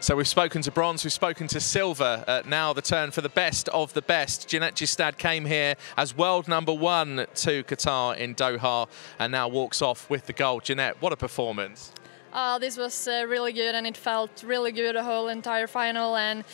So we've spoken to bronze, we've spoken to silver. Uh, now the turn for the best of the best. Jeanette Duestad came here as world number one to Qatar in Doha and now walks off with the gold. Jeanette, what a performance. Uh, this was uh, really good and it felt really good the whole entire final and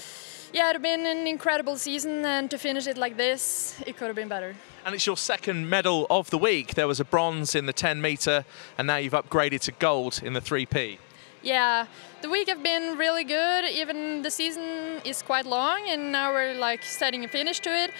yeah, it had been an incredible season and to finish it like this, it could have been better. And it's your second medal of the week. There was a bronze in the 10 metre and now you've upgraded to gold in the 3P. Yeah, the week have been really good. Even the season is quite long, and now we're like setting a finish to it.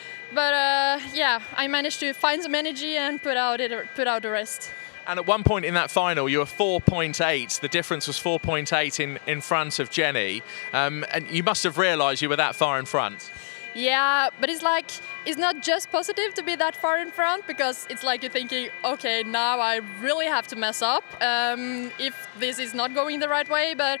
But uh, yeah, I managed to find some energy and put out it, put out the rest. And at one point in that final, you were 4.8. The difference was 4.8 in, in front of Jenny. Um, and you must have realised you were that far in front. Yeah, but it's like it's not just positive to be that far in front because it's like you're thinking, okay, now I really have to mess up um, if this is not going the right way. But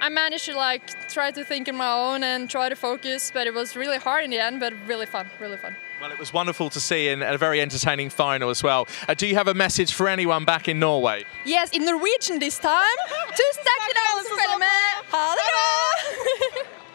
I managed to like try to think in my own and try to focus, but it was really hard in the end, but really fun, really fun. Well, it was wonderful to see in a very entertaining final as well. Uh, do you have a message for anyone back in Norway? Yes, in Norwegian this time. Tusen takk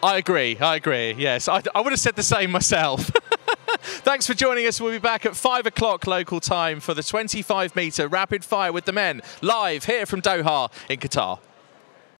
I agree, I agree, yes. I, I would have said the same myself. Thanks for joining us. We'll be back at 5 o'clock local time for the 25 metre rapid fire with the men live here from Doha in Qatar.